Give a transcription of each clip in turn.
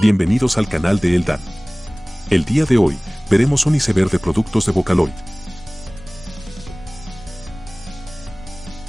Bienvenidos al canal de Eldan. El día de hoy, veremos un iceberg de productos de Vocaloid.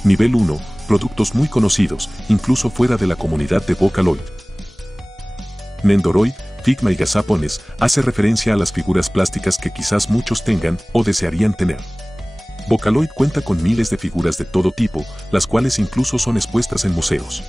Nivel 1, productos muy conocidos, incluso fuera de la comunidad de Vocaloid. Nendoroid, Figma y Gazapones hace referencia a las figuras plásticas que quizás muchos tengan o desearían tener. Vocaloid cuenta con miles de figuras de todo tipo, las cuales incluso son expuestas en museos.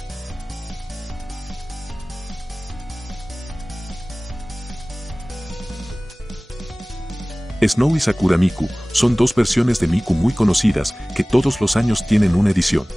Snow y Sakura Miku son dos versiones de Miku muy conocidas que todos los años tienen una edición.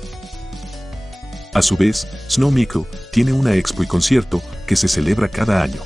A su vez, Snow Miku tiene una expo y concierto que se celebra cada año.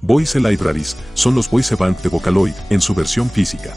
Voice Libraries son los voice bank de Vocaloid en su versión física.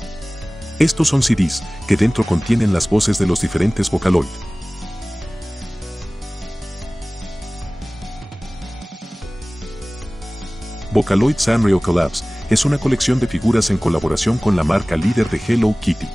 Estos son CDs que dentro contienen las voces de los diferentes Vocaloid. Vocaloid Sanrio Collapse es una colección de figuras en colaboración con la marca líder de Hello Kitty.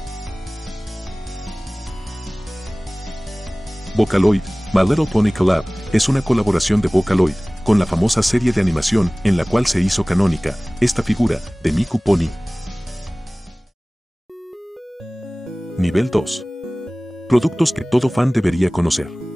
Vocaloid, My Little Pony Collab, es una colaboración de Vocaloid con la famosa serie de animación en la cual se hizo canónica esta figura de Miku Pony. Nivel 2. Productos que todo fan debería conocer.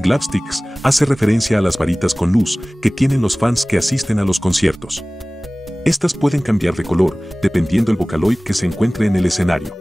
Glabsticks hace referencia a las varitas con luz que tienen los fans que asisten a los conciertos. Estas pueden cambiar de color dependiendo el Vocaloid que se encuentre en el escenario.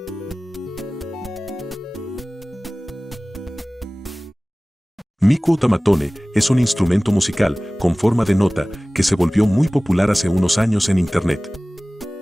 Miku Tamatone es un instrumento musical con forma de nota que se volvió muy popular hace unos años en Internet.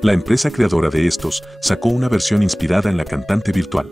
La empresa creadora de estos sacó una versión inspirada en la cantante virtual.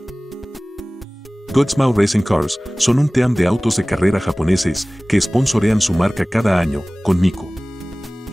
Godsmau Racing Cars son un team de autos de carrera japoneses que sponsorean su marca cada año con Miku.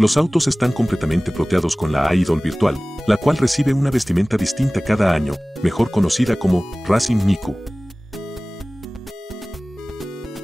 Los autos están completamente proteados con la Idol virtual, la cual recibe una vestimenta distinta cada año, mejor conocida como Racing Miku.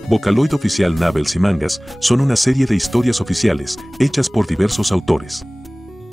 Vocaloid Oficial Navels y Mangas son una serie de historias oficiales hechas por diversos autores.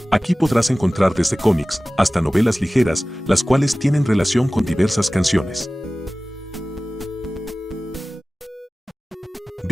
Aquí podrás encontrar desde cómics hasta novelas ligeras, las cuales tienen relación con diversas canciones.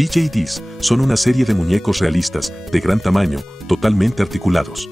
BJDs son una serie de muñecos realistas, de gran tamaño, totalmente articulados.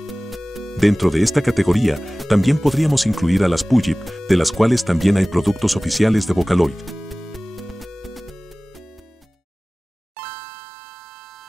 Dentro de esta categoría, también podríamos incluir a las Pujip, de las cuales también hay productos oficiales de Vocaloid.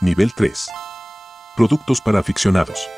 Nivel 3. Productos para aficionados.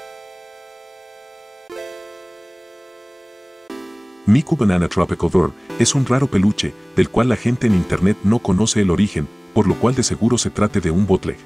Miku Banana Tropical Door es un raro peluche, del cual la gente en internet no conoce el origen, por lo cual de seguro se trate de un bootleg.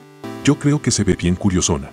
Yo creo que se ve bien curiosona.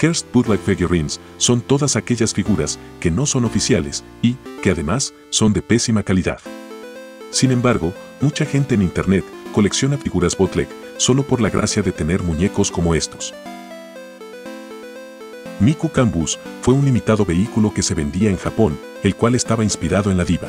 Cursed Bootleg Figurines son todas aquellas figuras que no son oficiales y que además son de pésima calidad. Sin embargo, mucha gente en internet colecciona figuras bootleg solo por la gracia de tener muñecos como estos. Miku Kanbus fue un limitado vehículo que se vendía en Japón, el cual estaba inspirado en la diva.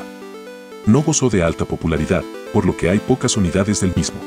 No gozó de alta popularidad, por lo que hay pocas unidades del mismo.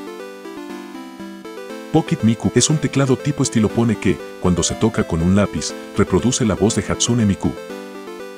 Pocket Miku es un teclado tipo estilopone que, cuando se toca con un lápiz, reproduce la voz de Hatsune Miku.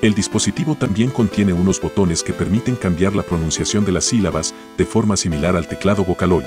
El dispositivo también contiene unos botones que permiten cambiar la pronunciación de las sílabas de forma similar al teclado Vocaloid.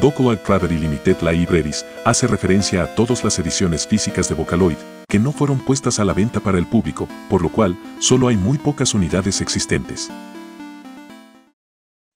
Vocaloid Privacy Limited Libraries hace referencia a todas las ediciones físicas de Vocaloid, que no fueron puestas a la venta para el público, por lo cual, solo hay muy pocas unidades existentes.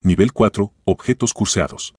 Nivel 4. Objetos curseados.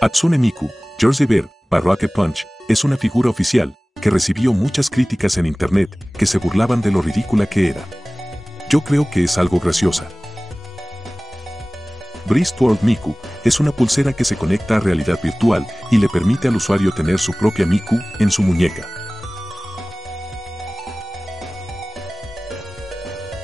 Atsune Miku, Jersey Bear, Baroque Punch, es una figura oficial, que recibió muchas críticas en internet, que se burlaban de lo ridícula que era. Yo creo que es algo graciosa. World Miku es una pulsera que se conecta a realidad virtual y le permite al usuario tener su propia Miku en su muñeca.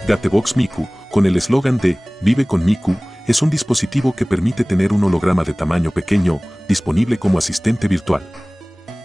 Gatebox Miku, con el eslogan de Vive con Miku, es un dispositivo que permite tener un holograma de tamaño pequeño, disponible como asistente virtual.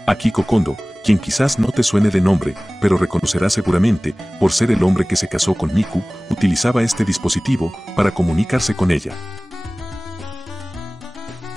Akiko Kondo, quien quizás no te suene de nombre, pero reconocerá seguramente, por ser el hombre que se casó con Miku, utilizaba este dispositivo para comunicarse con ella.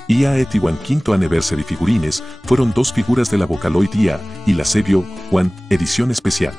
IA Etiwan Quinto Anniversary Figurines fueron dos figuras de la Vocaloid IA y la Sebio One edición especial.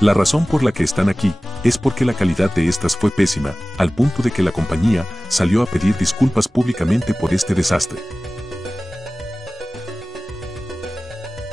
La razón por la que están aquí es porque la calidad de estas fue pésima, al punto de que la compañía salió a pedir disculpas públicamente por este desastre.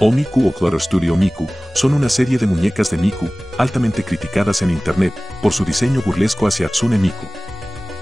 O Miku o Claro Studio Miku son una serie de muñecas de Miku, altamente criticadas en internet por su diseño burlesco hacia Hatsune Miku.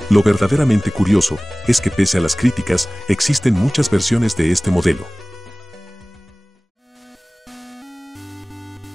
Lo verdaderamente curioso es que pese a las críticas, existen muchas versiones de este modelo.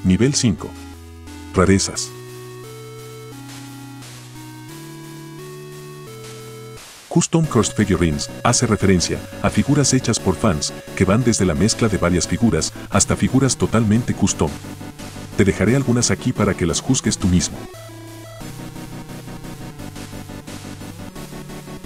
Nivel 5. Rarezas. Custom Cursed Figurines hace referencia a figuras hechas por fans que van desde la mezcla de varias figuras hasta figuras totalmente custom. Te dejaré algunas aquí para que las juzgues tú mismo.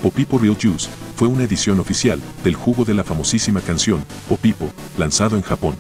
Popipo Real Juice fue una edición oficial del jugo de la famosísima canción Popipo, lanzado en Japón.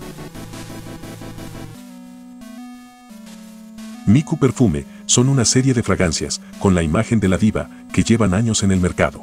Miku Perfume son una serie de fragancias con la imagen de la diva que llevan años en el mercado.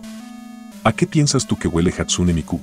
¿A qué piensas tú que huele Hatsune Miku?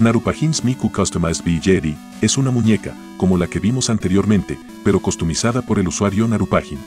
Narupajin's Miku Customized Bee es una muñeca, como la que vimos anteriormente, pero customizada por el usuario Narupajin.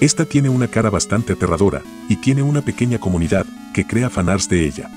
Esta tiene una cara bastante aterradora, y tiene una pequeña comunidad que crea fanarts de ella.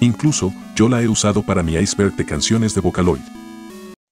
Incluso, yo la he usado para mi iceberg de canciones de Vocaloid.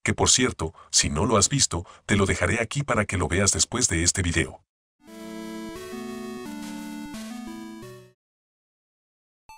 Que por cierto, si no lo has visto, te lo dejaré aquí para que lo veas después de este video.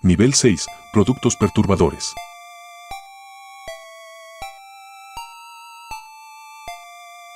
Nivel 6. Productos perturbadores.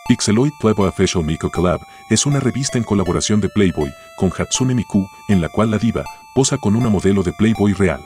Pixeloid Playboy Official Miku Collab es una revista en colaboración de Playboy con Hatsune Miku en la cual la diva posa con una modelo de Playboy real.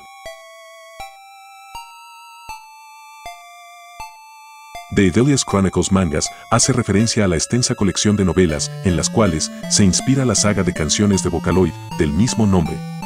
The Idelias Chronicles Mangas hace referencia a la extensa colección de novelas en las cuales se inspira la saga de canciones de Vocaloid del mismo nombre.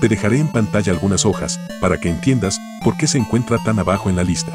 Te dejaré en pantalla algunas hojas, para que entiendas por qué se encuentra tan abajo en la lista.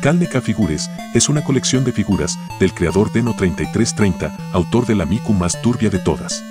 Kalneka Figures es una colección de figuras del creador Deno 3330, autor de la Miku más turbia de todas.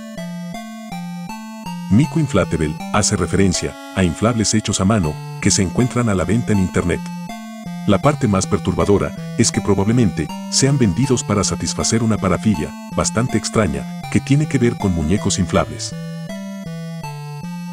Miku Inflatable hace referencia a inflables hechos a mano que se encuentran a la venta en Internet. La parte más perturbadora es que probablemente sean vendidos para satisfacer una parafilia bastante extraña que tiene que ver con muñecos inflables.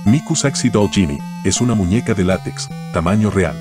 Miku Saxy Doll Genie es una muñeca de látex, tamaño real.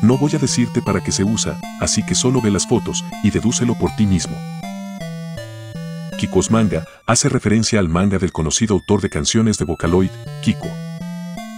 No voy a decirte para qué se usa, así que solo ve las fotos y dedúcelo por ti mismo. Kiko's Manga hace referencia al manga del conocido autor de canciones de Vocaloid, Kiko.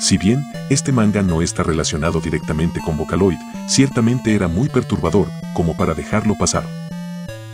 Si bien este manga no está relacionado directamente con Vocaloid, ciertamente era muy perturbador como para dejarlo pasar.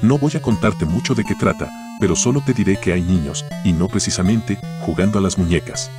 No voy a contarte mucho de qué trata, pero solo te diré que hay niños, y no precisamente, jugando a las muñecas.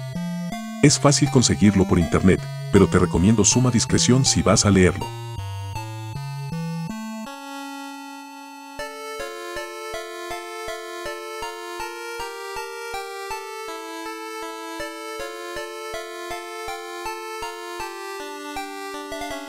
Es fácil conseguirlo por internet, pero te recomiendo suma discreción si vas a leerlo.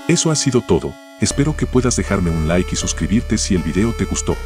Eso ha sido todo, espero que puedas dejarme un like y suscribirte si el video te gustó.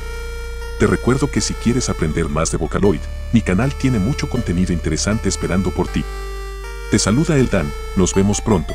Te recuerdo que si quieres aprender más de Vocaloid, mi canal tiene mucho contenido interesante esperando por ti. Te saluda Eldan, nos vemos pronto.